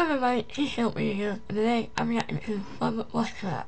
Hi everybody, it's Shelby here, and today I'm reacting to Fun with Plushtrap.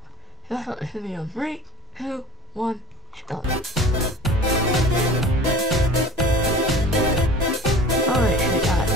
So let's start this video in 3, 2, 1, start. Oh, Alright, so we got,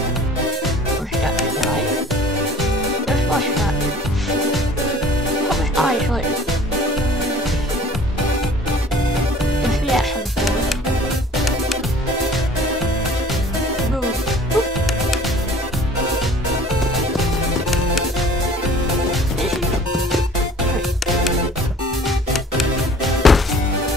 we got this guy. Let's watch that. Put my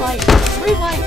light, green light.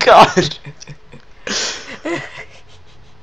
God.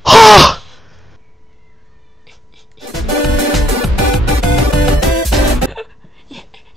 Oh!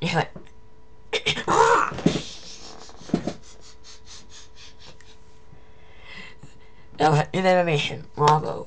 Like, that was animation. Bravo.